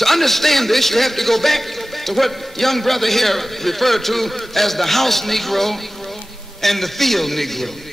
To understand this, you have to go back to what young brother here referred to as the house Negro and the field Negro.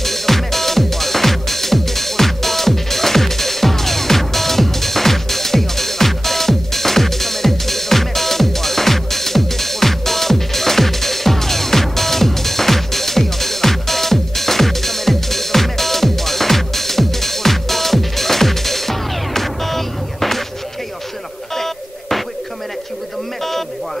you with a metal wire.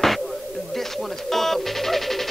And this one is for the...